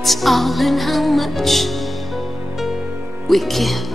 It's all in how much we give.